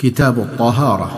كتاب الطهارة.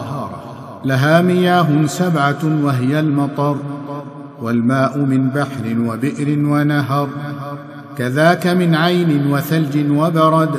لها مياه سبعة وهي المطر والماء من بحر وبئر ونهر كذاك من عين وثلج وبرد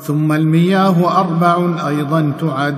ثم المياه أربع أيضا تعد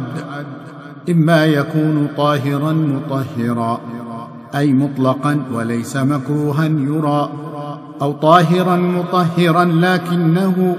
إما يكون طاهرا مطهرا أي مطلقا وليس مكروها يرى أو طاهرا مطهرا لكنه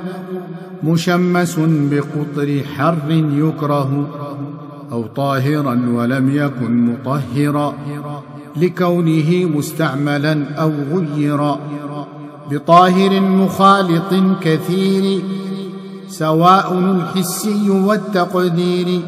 مشمس بقطر حر يكره أو طاهرا ولم يكن مطهرا لكونه مستعملا أو غيرا بطاهر مخالط كثير سواء الحسي والتقدير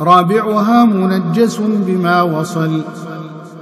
رابعها منجس بما وصل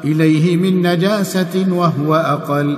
إليه من نجاسة وهو أقل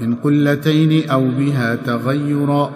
من قلتين أو بها تغيرا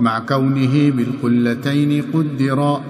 مع كونه بالقلتين قدرا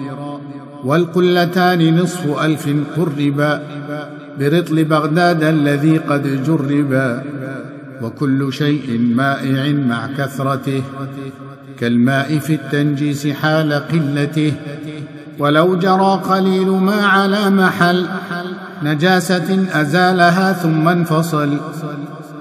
والقلتان نصف ألف قربا برطل بغداد الذي قد جربا وكل شيء مائع مع كثرته كالماء في التنجيس حال قلته. ولو جرى قليل ما على محل نجاسة أزالها ثم انفصل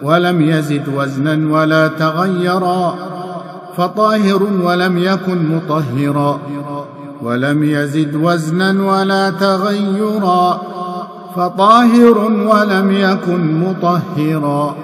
ولم يزد وزنا ولا تغيرا. فطاهر ولم يكن مطهرا ولم يزد وزنا ولا تغيرا فطاهر ولم يكن مطهرا.